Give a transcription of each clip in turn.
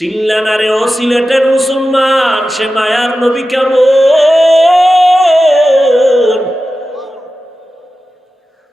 চিল্লান আরে ও সিলেটের মুসলমান, সে মায়ার নবী কেমন?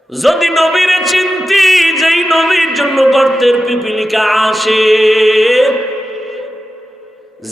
যদি নবীরে চিন্তি, যেই নবীর জন্য গর্তের পিপিলিকা আসে,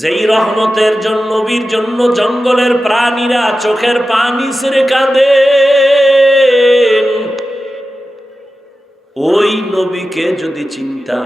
যেই রহমতের জন্য, নবীর জন্য জঙ্গলের প্রাণীরা চোখের পানি সেরে কাঁদে ওই নবীকে যদি চিন্তা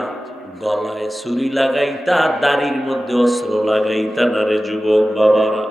গলায় ছুরি লাগাইতা, দাড়ির মধ্যে অস্ত্র লাগাইতা, না রে যুবক বাবারা?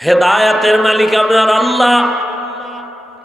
হেদায়াতের মালিক আমার আল্লাহ।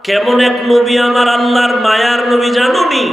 কেমন এক নবী আমার আল্লাহর মায়ার নবী জানুনি?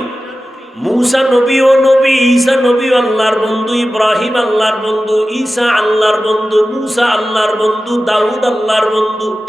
মুসা নবী ও নবী, ঈসা নবী আল্লাহর বন্ধু, ইব্রাহিম আল্লাহর বন্ধু, ঈসা আল্লাহর বন্ধু, মুসা আল্লাহর বন্ধু, দাউদ আল্লাহর বন্ধু।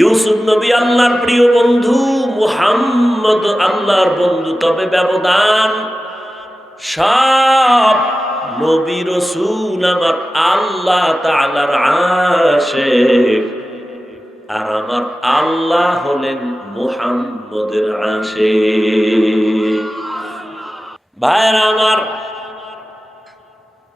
ইউসুফ নবী আল্লাহর প্রিয় বন্ধু, মুহাম্মদ আল্লাহর বন্ধু, তবে ব্যবধান। সব নবী রসুল আমার আল্লাহ তাআলার আশেক আর আমার আল্লাহ হলেন মুহাম্মদের আশে ভাইরা আমার,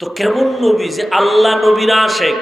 তো কেমন নবী যে আল্লাহ নবীর আশেক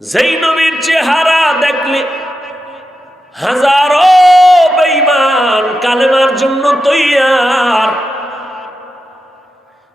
যেই নবীর চেহারা দেখলে হাজারো বেঈমান কালেমার জন্য তৈয়ার।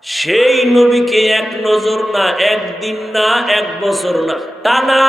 সেই নবীকে এক নজর না, একদিন না, এক বছর না। টানা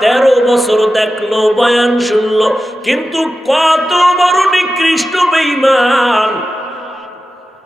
তেরো বছর দেখল, বয়ান শুনলো, কিন্তু কত বড় নিকৃষ্ট বেঈমান।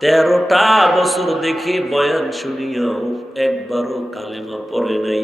তেরোটা বছর দেখে বয়ান শুনিয়াও একবারও কালেমা পড়ে নাই।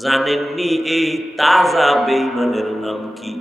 জানেননি এই তাজা বেইমানের নাম কি?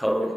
খবর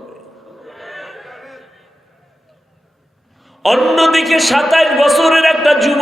অন্যদিকে সাতাইশ বছরের একটা যুব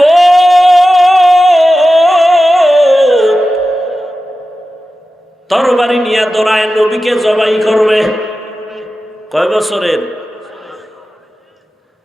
তরবারি নিয়ে দৌড়ায়, নবীকে জবাই করবে। কয় বছরের?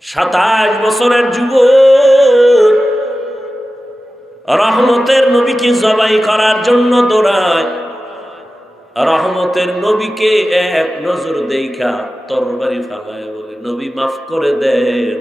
সাতাশ বছরের যুব রহমতের নবীকে জবাই করার জন্য দৌড়ায়। রহমতের নবীকে এক নজর দেখা তরবারি ফালায় বলে, নবী, মাফ করে দেন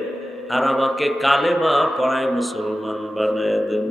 আর আমাকে কালেমা পড়ায় মুসলমান বানায় দেন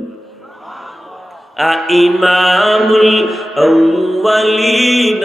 ইমামুল আউয়ালিন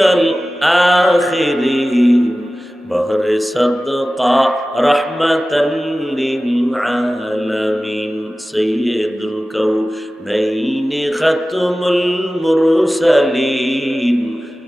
আখিরিন। بهر صدقة رحمة للعالمين سيد الكونين ختم المرسلين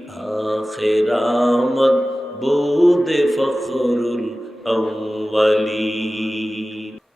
آخر آمد بود فخر الأولين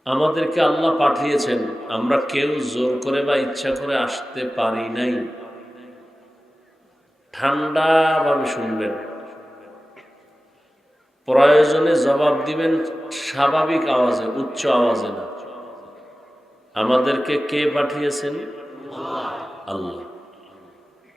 আমাদেরকে আল্লাহ পাঠিয়েছেন আমরা কেউ জোর করে বা ইচ্ছা করে আসতে পারি নাই ঠান্ডাভাবে শুনবেন প্রয়োজনে জবাব দিবেন স্বাভাবিক আওয়াজে, উচ্চ আওয়াজে না। আমাদেরকে কে পাঠিয়েছেন? আল্লাহ।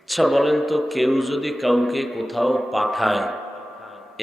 আচ্ছা বলেন তো, কেউ যদি কাউকে কোথাও পাঠায়,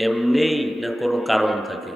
এমনিই না কোনো কারণ থাকে?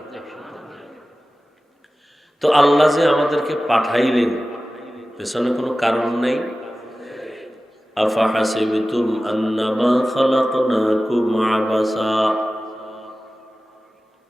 তো আল্লাহ যে আমাদেরকে পাঠাইলেন, পেছনে কোনো কারণ নেই? আফা হাসিবতুম আন্নামা খালাকনাকুম আবাসা।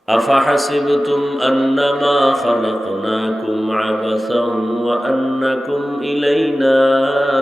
أفحسبتم أنما خلقناكم عبثا وأنكم إلينا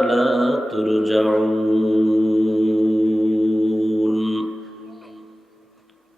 لا ترجعون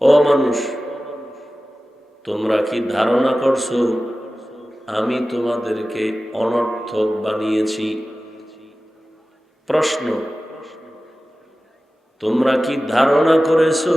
ও মানুষ তোমরা কি ধারণা করছো আমি তোমাদেরকে অনর্থক বানিয়েছি প্রশ্ন তোমরা কি ধারণা করেছ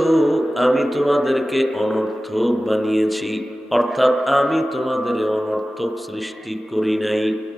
আমি তোমাদেরকে অনর্থক বানিয়েছি? অর্থাৎ আমি তোমাদের অনর্থক সৃষ্টি করি নাই।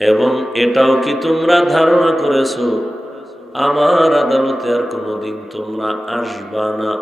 এবং এটাও কি তোমরা ধারণা করেছ? আমার আদালতে আর কোনোদিন তোমরা আসবা না।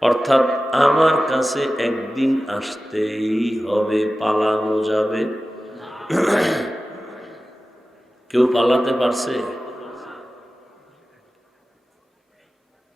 অর্থাৎ আমার কাছে একদিন আসতেই হবে, পালানো যাবে। কেউ পালাতে পারছে?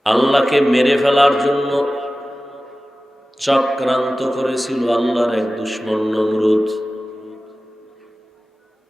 আল্লাহকে মেরে ফেলার জন্য চক্রান্ত করেছিল আল্লাহর এক দুশ্মন নমরুদ।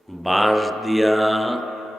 বাঁশ দিয়া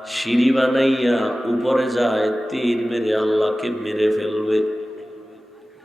সিঁড়ি বানাইয়া উপরে যায়, তীর মেরে আল্লাহকে মেরে ফেলবে।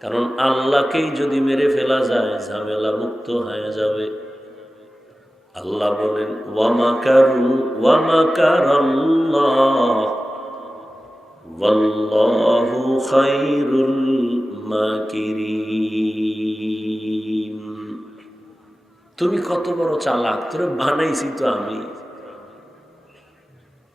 কারণ আল্লাহকেই যদি মেরে ফেলা যায়, ঝামেলা মুক্ত হয়ে যাবে। আল্লাহ বলেন ওয়ামাকারু ওয়ামাকারাল্লাহ ওয়াল্লাহু খায়রুল মাকিরিন তুমি কত বড় চালাক, তোরে বানাইছি তো আমি।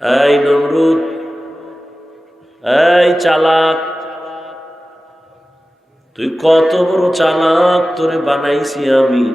এই নমরুদ, এই চালাক, তুই কত বড় চালাক, তোরে বানাইছি আমি।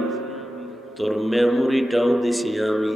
তোর মেমোরিটাও দিছি আমি।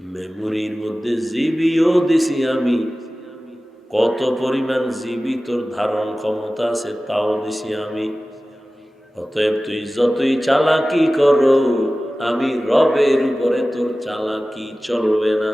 মেমোরির মধ্যে জিবিও দিছি আমি। কত পরিমাণ জিবি তোর ধারণ ক্ষমতা আছে তাও দিছি আমি। অতএব তুই যতই চালাকি করো, আমি রবের উপরে তোর চালাকি চলবে না।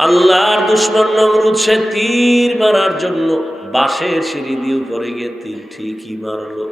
আল্লাহর দুশ্মন নমরুদ সে তীর মারার জন্য বাঁশের সিঁড়ি দিয়ে উপরে গিয়ে তীর ঠিকই মারলো।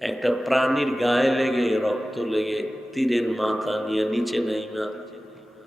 একটা প্রাণীর গায়ে লেগে, রক্ত লেগে, তীরের মাথা নিয়ে নিচে নেই না।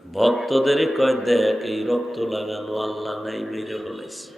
ভক্তদের কয়, দেখ, এই রক্ত লাগানো আল্লাহ নাই মেরে বলেছে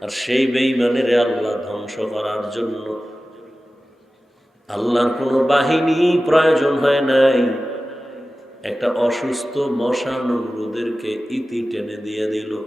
আর সেই বেইমানের আল্লাহ ধ্বংস করার জন্য আল্লাহর কোনো বাহিনী প্রয়োজন হয় নাই। একটা অসুস্থ মশা নমরুদেরকে ইতি টেনে দিয়ে দিল।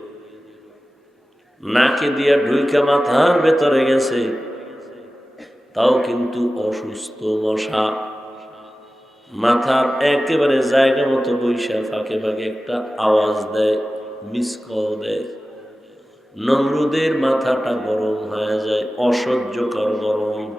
নাকে দিয়া ঢুইকা মাথার ভেতরে গেছে। তাও কিন্তু অসুস্থ মশা। মাথার একেবারে জায়গা মতো বৈশা ফাঁকে ফাঁকে একটা আওয়াজ দেয় মিস কল দেয়। নমরুদের মাথাটা গরম হয়ে যায়, অসহ্যকর গরম।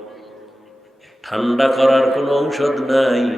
ঠান্ডা করার কোনো ঔষধ নাই।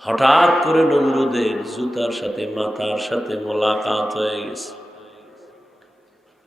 হঠাৎ করে নমরুদের জুতার সাথে, মাথার সাথে মোলাকাত হয়ে গেছে।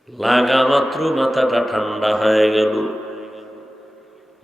লাগা মাত্র মাথাটা ঠান্ডা হয়ে গেল।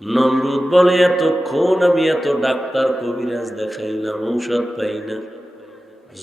নমরুদ বলে, এতক্ষণ আমি এত ডাক্তার কবিরাজ দেখাইলাম ঔষধ পাই না।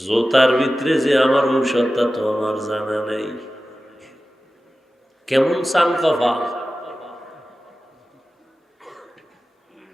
জোতার ভিতরে যে আমার ঔষধটা তো আমার জানা নেই। কেমন কপাল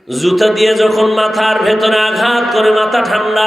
জুতা দিয়ে যখন মাথার ভেতরে আঘাত করে, মাথা ঠান্ডা,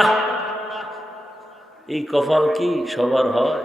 এই কপাল কি সবার হয়?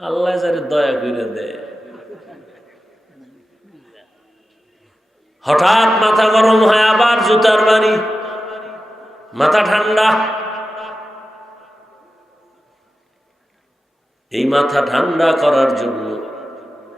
আল্লাহ যারে দয়া করে দেয়। হঠাৎ মাথা গরম হয়, আবার জুতার বাড়ি। মাথা ঠান্ডা। এই মাথা ঠান্ডা করার জন্য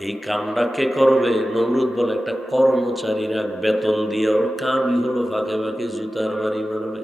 এই কামটা কে করবে? নমরুদ বলে একটা কর্মচারীরা বেতন দিয়ে ওর কামই হলো ফাঁকে ফাঁকে জুতার বাড়ি মারবে।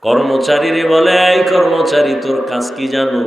কর্মচারীরে বলে, এই কর্মচারী, তোর কাজ কি জানো?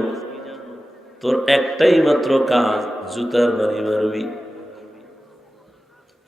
তোর একটাই মাত্র কাজ, জুতার বাড়ি মারবি।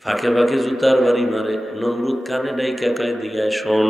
ফাঁকে ফাঁকে জুতার বাড়ি মারে, নমরুদ কানে ডাইকা কয় দিগায়, শোন,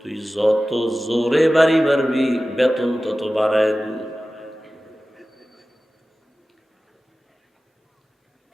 তুই যত জোরে বাড়ি মারবি, বেতন তত বাড়ায়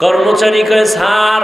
কর্মচারী কয়, স্যার।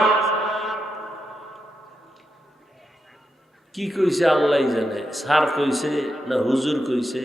কি কইছে আল্লাহ জানে, স্যার কইছে না হুজুর কইছে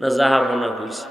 না জাহাবনা কইছে।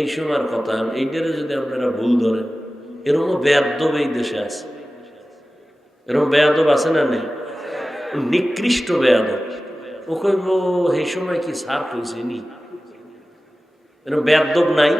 এই সময়ের কথা, এইটারে যদি আপনারা ভুল ধরেন এরকম বেয়াদব এই দেশে আছে। এরকম বেয়াদব আছে না নেই? নিকৃষ্ট বেয়াদব। ও কইব এই সময় কি স্যার কইছে নি? এরকম বেয়াদব নাই?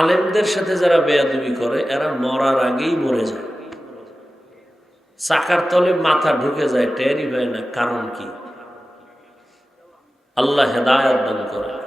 আলেমদের সাথে যারা বেয়াদবি করে, এরা মরার আগেই মরে যায়। চাকার তলে মাথা ঢুকে যায় টেরি হয় না, কারণ কি? আল্লাহ হেদায়ত দান করে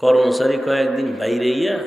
কর্মচারী কয়েকদিন বাইরে ইয়া,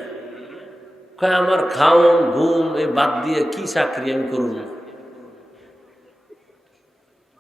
কয় আমার খাওন, ঘুম এ বাদ দিয়ে কি চাকরি আমি করুন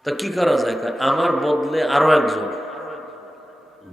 তা কি করা যায়? আমার বদলে আরও একজন।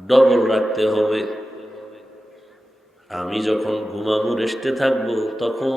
ডবল রাখতে হবে। আমি যখন ঘুমাবো, রেস্টে থাকব, তখন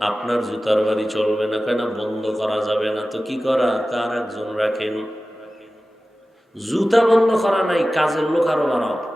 আপনার জুতার বাড়ি চলবে না। কেন বন্ধ করা যাবে না। তো কি করা? কার একজন রাখেন? জুতা বন্ধ করা নাই, কাজের লোক আরও বাড়াও।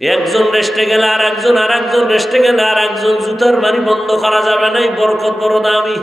একজন রেস্টে গেলে আর একজন আর একজন রেস্টে গেলে আর একজন জুতার বাড়ি বন্ধ করা যাবে না বরকত বড় দামি।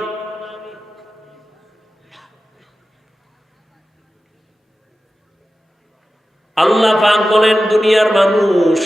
আল্লাহ পাক বলেন, দুনিয়ার মানুষ,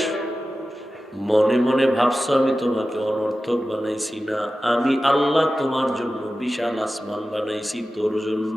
মনে মনে ভাবছ আমি তোমাকে অনর্থক বানাইছি না, আমি আল্লাহ তোমার জন্য বিশাল আসমান বানাইছি তোর জন্য।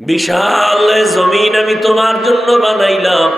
বিশাল জমিন আমি তোমার জন্য বানাইলাম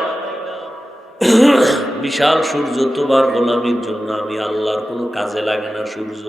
বিশাল সূর্য তোমার গোলামির জন্য, আমি আল্লাহর কোনো কাজে লাগে না সূর্য।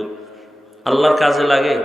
আল্লাহর কাজে লাগে?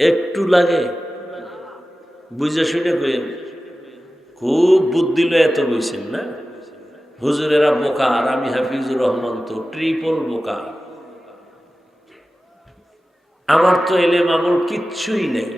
একটু লাগে। বুঝে শুনে কইেন, খুব বুদ্ধি লয়ে এত বইছেন না? হুজুরেরা বোকা, আর আমি হাফিজুর রহমান তো ট্রিপল বোকা। আমার তো এলে আমল কিচ্ছুই নেই।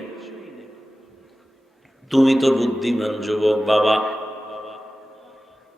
তুমি তো বুদ্ধিমান যুবক, বাবা।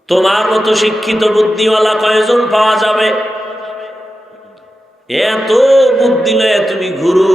তোমার মতো শিক্ষিত বুদ্ধিওয়ালা কয়জন পাওয়া যাবে? এত বুদ্ধি লয়ে তুমি ঘুরু,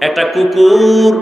একটা কুকুর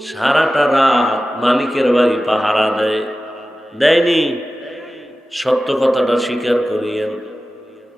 সারাটা রাত মালিকের বাড়ি পাহারা দেয়। দেয়নি? সত্য কথাটা স্বীকার করিয়েন,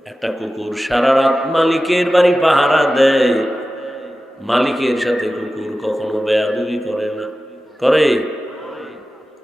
একটা কুকুর সারা রাত মালিকের বাড়ি পাহারা দেয়। মালিকের সাথে কুকুর কখনো বেয়াদুবি করে না। করে?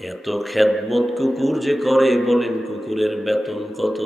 এত খেদমত কুকুর যে করে বলেন কুকুরের বেতন কত?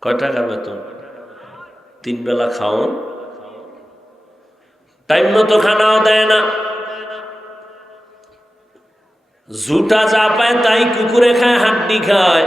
কয় টাকা বেতন? তিন বেলা খাওন? টাইম মতো খানাও দেয় না। জুটা যা পায় তাই কুকুরে খায়, হাড্ডি খায়।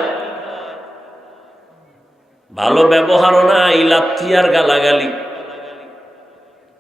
ভালো ব্যবহারও নাই লাথি আর গালাগালি।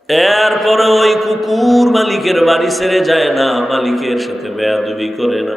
এরপরে ওই কুকুর মালিকের বাড়ি ছেড়ে যায় না, মালিকের সাথে বেয়াদুবি করে না।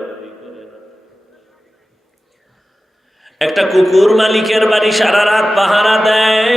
একটা কুকুর মালিকের বাড়ি সারা রাত পাহারা দেয়,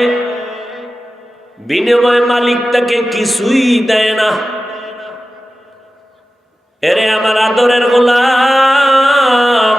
বিনিময়ে মালিক তাকে কিছুই দেয় না। এরে আমার আদরের গোলাম,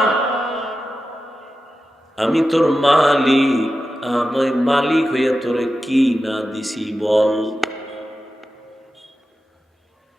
আমি তোর মালিক, আমি মালিক হইয়া তোরে কি না দিছি বল।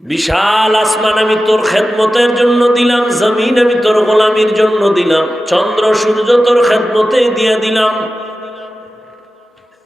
বিশাল আসমান আমি তোর খেদমতের জন্য দিলাম, জমিন আমি তোর গোলামির জন্য দিলাম, চন্দ্র, সূর্য তোর খেদমতে দিয়ে দিলাম।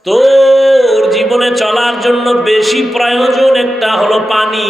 তোর জীবনে চলার জন্য বেশি প্রয়োজন একটা হলো পানি।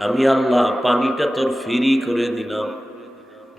আমি আল্লাহ পানিটা তোর ফ্রি করে দিলাম।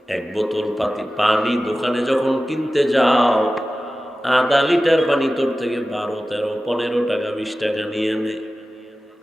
এক বোতল পাতি পানি দোকানে যখন কিনতে যাও, আধা লিটার পানি তোর থেকে বারো, তেরো, পনেরো টাকা, বিশ টাকা নিয়ে নে।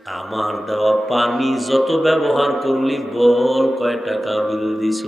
আমার দেওয়া পানি যত ব্যবহার করলি বল কয় টাকা বিল দিছ?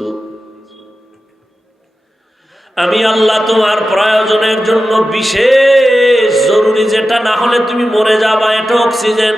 আমি আল্লাহ তোমার প্রয়োজনের জন্য বিশেষ জরুরি যেটা, না হলে তুমি মরে যাবা, এটা অক্সিজেন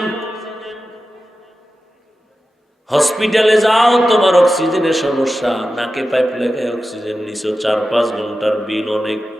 হসপিটালে যাও, তোমার অক্সিজেনের সমস্যা। নাকে পাইপ লেখায় অক্সিজেন নিছো, চার পাঁচ ঘণ্টার বিল অনেক।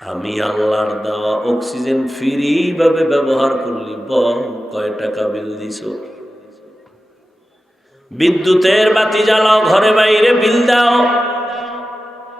আমি আল্লাহর দেওয়া অক্সিজেন ফ্রি ভাবে ব্যবহার করলি, বল, কয় টাকা বিল দিছ? বিদ্যুতের বাতি জ্বালাও, ঘরে বাইরে বিল দাও।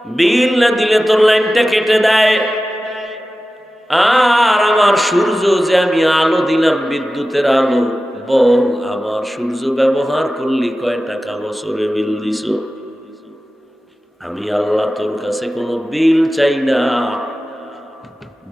বিল না দিলে তোর লাইনটা কেটে দেয়। আর আমার সূর্য যে আমি আলো দিলাম, বিদ্যুতের আলো, বল, আমার সূর্য ব্যবহার করলি, কয় টাকা বছরে বিল দিছ? আমি আল্লাহ তোর কাছে কোনো বিল চাই না।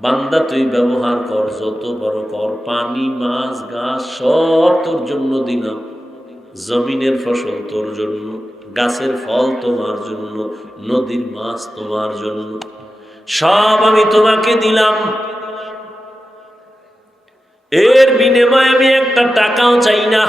বান্দা তুই ব্যবহার কর, যত বড় কর, পানি, মাছ, গাছ, সব তোর জন্য দিলাম জমিনের ফসল তোর জন্য, গাছের ফল তোমার জন্য, নদীর মাছ তোমার জন্য। সব আমি তোমাকে দিলাম। এর বিনিময়ে আমি একটা টাকাও চাই না।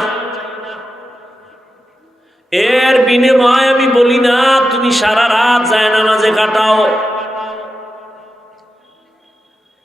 এর বিনিময়ে আমি বলি না, তুমি সারা রাত যায় নামাজে কাটাও।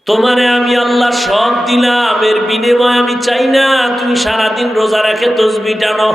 তোমারে আমি আল্লাহ সব দিলাম, এর বিনিময় আমি চাই না, তুমি সারাদিন রোজা রেখে তসবি টানো।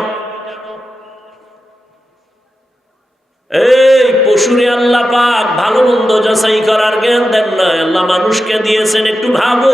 এই পশুরে আল্লাহ পাক ভালো মন্দ যাচাই করার জ্ঞান দেন না, আল্লাহ মানুষকে দিয়েছেন, একটু ভাবো।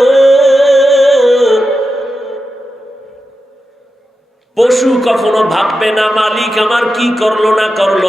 পশু কখনো ভাববে না, মালিক আমার কি করল না করল?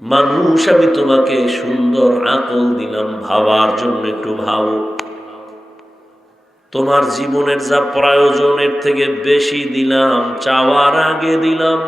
মানুষ, আমি তোমাকে সুন্দর আকল দিলাম, ভাবার জন্য একটু ভাবো। তোমার জীবনের যা প্রয়োজনের থেকে বেশি দিলাম, চাওয়ার আগে দিলাম।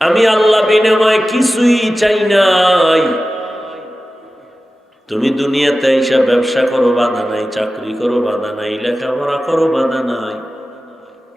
আমি আল্লাহ বিনিময় কিছুই চাই নাই। তুমি দুনিয়াতে এইসব ব্যবসা করো, বাধা নাই, চাকরি করো, বাধা নাই, লেখাপড়া করো, বাধা নাই।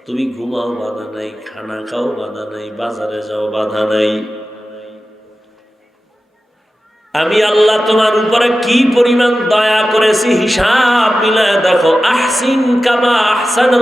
তুমি ঘুমাও, বাধা নাই। খানা খাও, বাধা নাই। বাজারে যাও, বাধা নাই। আমি আল্লাহ তোমার উপরে কি পরিমাণ দয়া করেছি হিসাব মিলায় দেখো। আহসিন কামা আহসান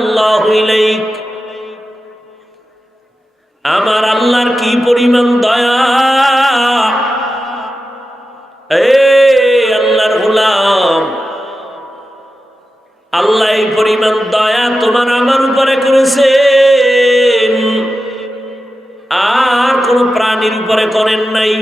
আমার আল্লাহর কি পরিমাণ দয়া? করেছেন আর কোন প্রাণীর উপরে করেন নাই।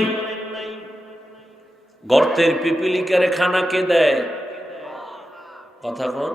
গর্তের পিপিলিকারে খানা কে দেয়? কথা কন।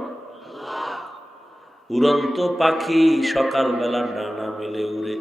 উড়ন্ত পাখি সকালবেলা ডানা মেলে উড়ে,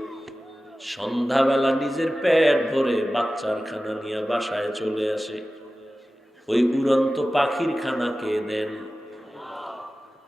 সন্ধ্যাবেলা নিজের পেট ভরে বাচ্চার খানা নিয়ে বাসায় চলে আসে। ওই উড়ন্ত পাখির খানা কে দেন?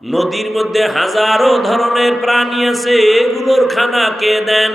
নদীর মধ্যে হাজারো ধরনের প্রাণী আছে, এগুলোর খানা কে দেন?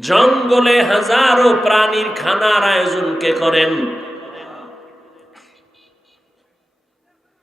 জঙ্গলে হাজারো প্রাণীর খানার আয়োজন কে করেন?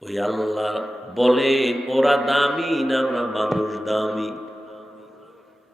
ওই আল্লাহ বলেন, ওরা দামি না আমরা মানুষ দামি?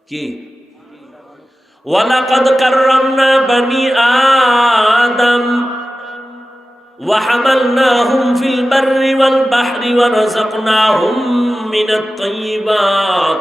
কি? ওয়ালাকাদ কাররামনা বানি আদম। وحملناهم في البر والبحر ورزقناهم من الطيبات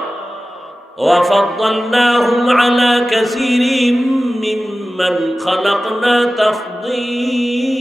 وفضلناهم على كثير ممن خلقنا تفضيلا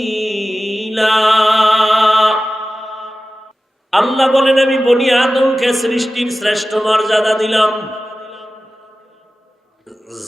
আল্লাহ বলেন আমি বনি আদমকে সৃষ্টির শ্রেষ্ঠ মর্যাদা দিলাম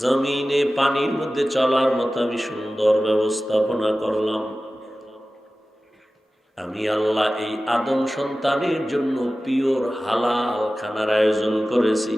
জমিনে পানির মধ্যে চলার মতো আমি সুন্দর ব্যবস্থাপনা করলাম আমি আল্লাহ এই আদম সন্তানের জন্য পিওর হালাল খানার আয়োজন করেছি।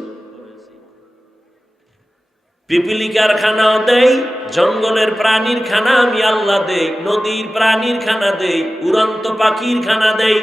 পিপিলিকার খানাও দেই, জঙ্গলের প্রাণীর খানা আমি আল্লাহ দেই, নদীর প্রাণীর খানা দেই, উড়ন্ত পাখির খানা দেই।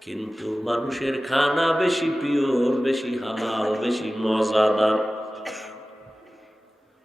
কিন্তু মানুষের খানা বেশি পিওর, বেশি হালাল, বেশি মজাদার।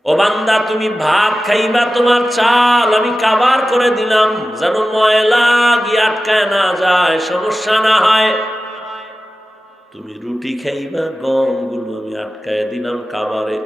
ও বান্দা, তুমি ভাত খাইবা, তোমার চাল আমি কাবার করে দিলাম, যেন ময়লা গিয়ে আটকায় না যায়, সমস্যা না হয়। তুমি রুটি খাইবা গমগুলো আমি আটকায় দিলাম কাবারে।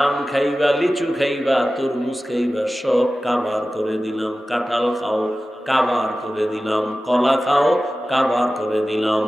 আম খাইবা, লিচু খাইবা, তরমুজ খাইবা, সব কাবার করে দিলাম, কাঁঠাল খাও, কাবার করে দিলাম, কলা খাও, কাবার করে দিলাম।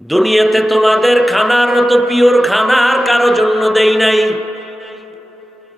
দুনিয়াতে তোমাদের খানার মতো পিওর খানা আর কারও জন্য দেই নাই।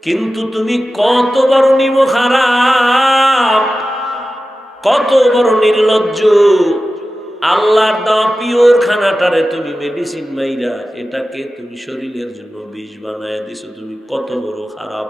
কিন্তু তুমি কত বড় নিম খারাপ, কত বড় নির্লজ্জ। আল্লাহর দেওয়া পিওর খানাটারে তুমি মেডিসিন মাইরা এটাকে তুমি শরীরের জন্য বিষ বানায় দিছো, তুমি কত বড় খারাপ।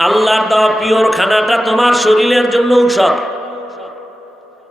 আল্লাহর দেওয়া পিওর খানাটা তোমার শরীরের জন্য ঔষধ।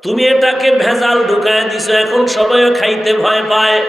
তুমি এটাকে ভেজাল ঢুকায় দিছো, এখন সবাই খাইতে ভয় পায়।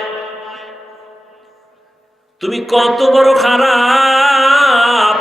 তুমি কত বড় খারাপ।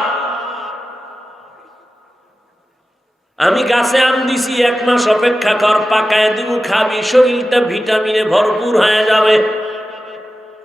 আমি গাছে আম দিছি, এক মাস অপেক্ষা কর, পাকায় দিব, খাবি, শরীরটা ভিটামিনে ভরপুর হয়ে যাবে।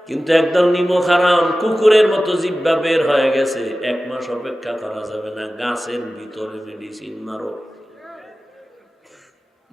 কিন্তু একদম নিমো খারাম কুকুরের মতো জিব্বা বের হয়ে গেছে, এক মাস অপেক্ষা করা যাবে না, গাছের ভিতরে মেডিসিন মারো।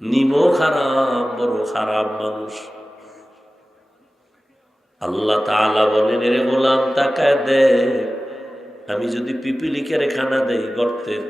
নিমো খারাপ, বড় খারাপ মানুষ। আল্লাহ তাআলা বলেন, এরে গোলাম, তাকায় দে আমি যদি পিপিলিকের খানা দেই, গর্তের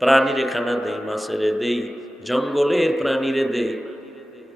প্রাণীরে খানা দেই, মাছেরে দেই, জঙ্গলের প্রাণীরে দেই,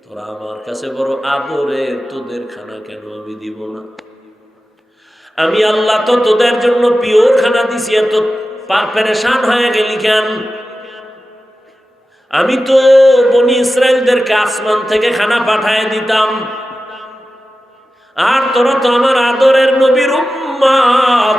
তোরা আমার কাছে বড় আদরের, তোদের খানা কেন আমি দিব না? আমি আল্লাহ তো তোদের জন্য পিওর খানা দিছি, এত পেরেশান হয়ে গেলি কেন? আমি তো বনি ইসরায়েলদেরকে আসমান থেকে খানা পাঠায় দিতাম। আর তোরা তো আমার আদরের নবীর উম্মত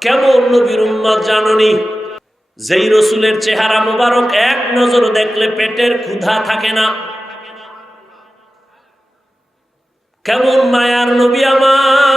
কেমন নবীর উম্মত জাননি? যেই রসুলের চেহারা মোবারক এক নজর দেখলে পেটের ক্ষুধা থাকে না। কেমন মায়ার নবী আমার?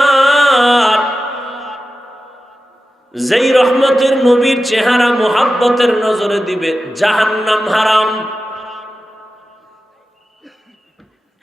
যেই রহমতের নবীর চেহারা মোহাব্বতের নজরে দিবে, জাহান্নাম হারাম।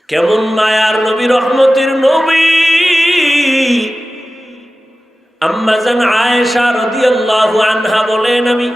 কেমন মায়ার নবী, রহমতের নবী। আম্মাজান আয়েশা রাদিয়াল্লাহু আনহা বলেন, আমি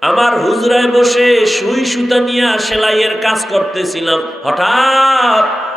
আমার হুজরায় বসে সুই সুতা নিয়ে সেলাইয়ের কাজ করতেছিলাম। হঠাৎ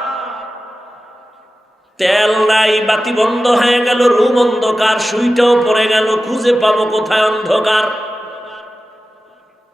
তেল নাই, বাতি বন্ধ হয়ে গেল, রুম অন্ধকার, সুইটাও পড়ে গেল, খুঁজে পাবো কোথায় অন্ধকার?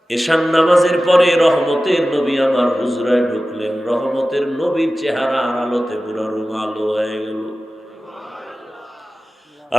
এশান নামাজের পরে রহমতের নবী আমার হুজরায় ঢুকলেন, রহমতের নবীর চেহারা আর আলোতে পুরো রুম আলো হয়ে গেল।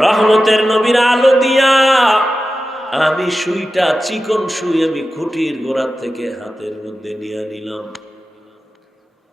রহমতের নবীর আলো দিয়া আমি সুইটা, চিকন সুই আমি খুঁটির গোড়ার থেকে হাতের মধ্যে নিয়ে নিলাম।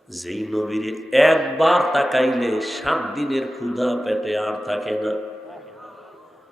যেই নবীরে একবার তাকাইলে সাত দিনের ক্ষুধা পেটে আর থাকে না।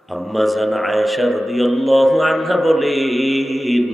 আম্মা জান আয়েশা বলেন,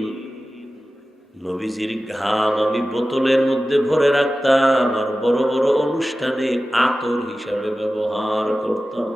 নবীজির ঘাম আমি বোতলের মধ্যে ভরে রাখতাম আর বড় বড় অনুষ্ঠানে আতর হিসাবে ব্যবহার করতাম।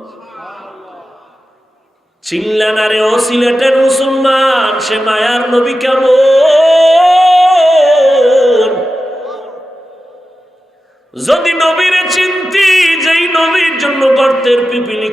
চিল্লানারে ও সিলেটের মুসলমান, সে মায়ার নবী কেমন?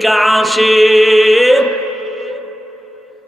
আসে।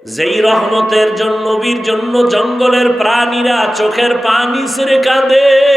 যেই রহমতের জন্য, নবীর জন্য জঙ্গলের প্রাণীরা চোখের পানি সেরে কাঁদে।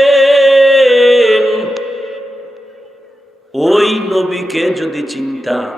ওই নবীকে যদি চিন্তা,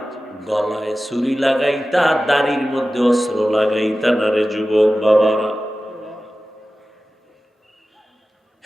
গলায় ছুরি লাগাইতা, দাড়ির মধ্যে অস্ত্র লাগাইতা, না রে যুবক বাবারা।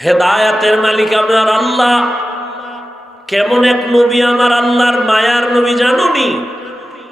হেদায়াতের মালিক আমার আল্লাহ। কেমন এক নবী আমার আল্লাহর মায়ার নবী জানুনি?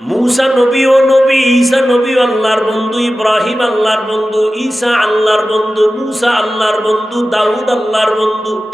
মুসা নবী ও নবী, ঈসা নবী আল্লাহর বন্ধু, ইব্রাহিম আল্লাহর বন্ধু, ঈসা আল্লাহর বন্ধু, মুসা আল্লাহর বন্ধু, দাউদ আল্লাহর বন্ধু।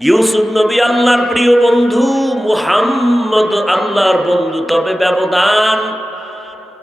ইউসুফ নবী আল্লাহর প্রিয় বন্ধু, মুহাম্মদ আল্লাহর বন্ধু। তবে ব্যবধান,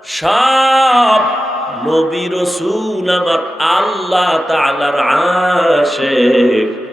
সব নবী রসুল আমার আল্লাহ তালার আশেখ।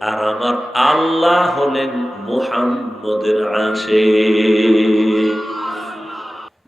আর আমার আল্লাহ হলেন মুহাম্মদের আসে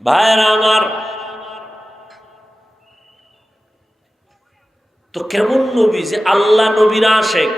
ভাইয়ের আমার, তো কেমন নবী যে আল্লাহ নবীর আশেক?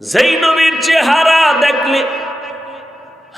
যেই নবীর চেহারা দেখলে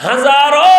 হাজারো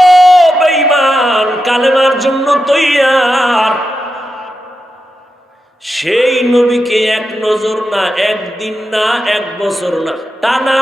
বেঈমান কালেমার জন্য তৈয়ার। সেই নবীকে এক নজর না, একদিন না, এক বছর না। টানা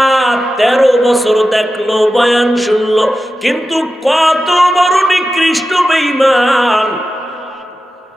তেরো বছর দেখল, বয়ান শুনলো, কিন্তু কত বড় নিকৃষ্ট বেইমান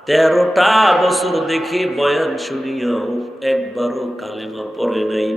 তেরোটা বছর দেখে বয়ান শুনিয়াও একবারও কালেমা পড়ে নাই।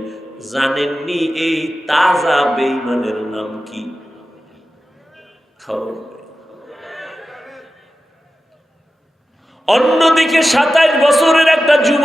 জানেননি এই তাজা বেইমানের নাম কি? খবর অন্যদিকে সাতাইশ বছরের একটা যুব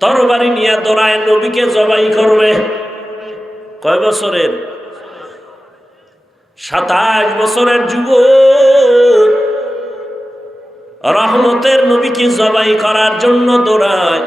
তরবারি নিয়ে দৌড়ায় নবীকে জবাই করবে। কয় বছরের? সাতাশ বছরের যুব রহমতের নবীকে জবাই করার জন্য দৌড়ায়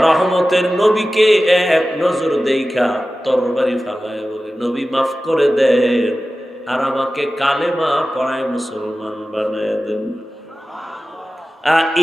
রহমতের নবীকে এক নজর দেখা তরবারি ফালায় বলে, নবী, মাফ করে দেন। আর আমাকে কালেমা পড়ায় মুসলমান বানায় দেন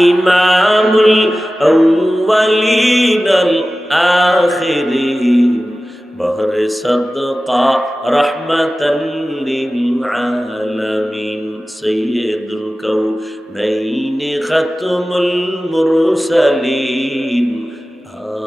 ইমামুল আউয়ালিন আল আখিরিন بهر صدقة رحمة للعالمين سيد الكونين ختم المرسلين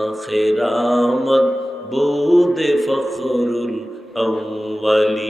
آخر آمد بود فخر الأولين